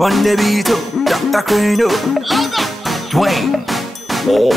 On the beat, oh, Dr. Crane, oh. Dwayne. Oh.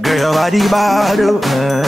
Girl, body bad. Uh-huh.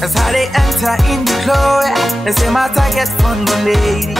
That's how they enter in the club. They say my target fun, lady.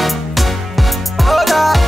Oh Lord,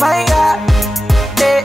my God. Hey.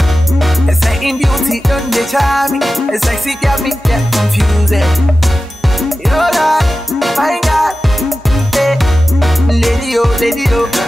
It's like in beauty, don't they charm me? It's like see, got me get confused.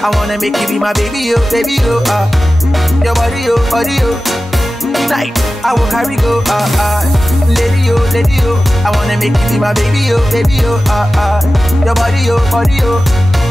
I wanna make you be my baby, oh, baby, oh. Uh. Your body, oh, body, oh. Tonight, I will carry go, uh, uh. Lady, oh, lady, oh. I wanna make you be my baby, oh, baby, oh, uh, uh. Your body, oh, body, oh.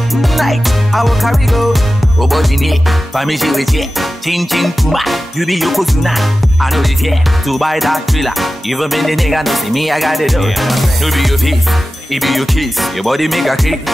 Tonight, I will carry go. Oh, body, ne, permission with it. Chin chin kuma, you be yokozuna. I know the fear to buy that thriller. Even when the nigga no see me, I got it all. No be your face, it be your kiss. Your body make a kick.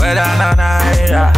Whether na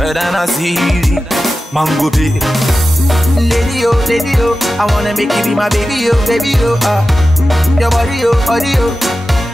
na, whether na see, mango pay. Lady oh, lady oh, I wanna make you be my baby oh, baby oh, uh. Your body oh, body oh.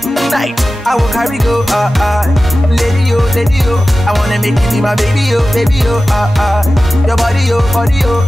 Tonight, I will carry go, uh, uh. Lady oh, lady oh, I wanna make you be my baby oh, baby oh, uh, uh. Your body oh, body oh.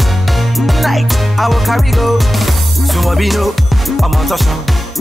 Tonight, I will carry go. Bino, I'm on touch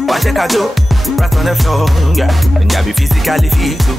Watch a kajo, right on the floor, yeah. And ya be physically fit too.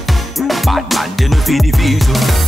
Bad man, they no feel the feel too.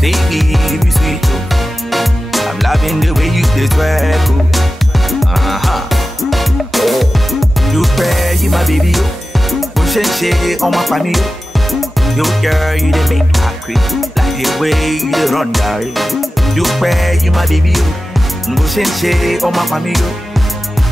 Baby, be sweet too. I'm loving the way you did twerk, oh. Uh-huh. You pray, you my baby, yo. Push and shake on my family, yo. You girl, you the make her creep. Like the way you the run, darling. You pray, you my baby, yo. Push and shake on my family, yo.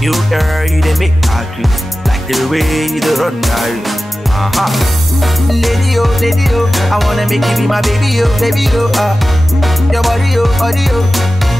You girl, you the make her creep. Like the way you the run, darling. Uh-huh. Lady, oh, lady, oh. I wanna make you be my baby, oh, baby, oh, uh. Your body, oh, body, oh.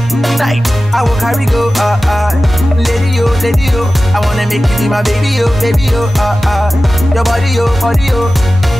Tonight, I will carry go, uh, uh. Lady, oh, lady, oh. I wanna make you be my baby, oh, baby, oh, uh, uh. Your body, oh, body, oh.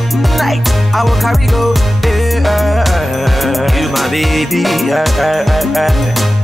Tonight, I will carry go, yeah, uh, uh. You my baby, uh, uh, uh, uh.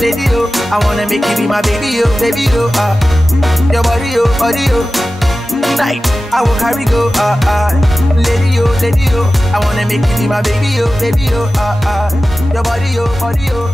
Lady, oh. I wanna make you be my baby, oh, baby, oh, uh. Your body, oh, body, oh. Tonight, I will carry go, uh, uh. Lady, oh, lady, oh. I wanna make you be my baby, oh, baby, oh, uh, uh. Your body, oh, body, oh.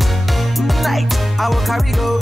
Tonight, I will carry go.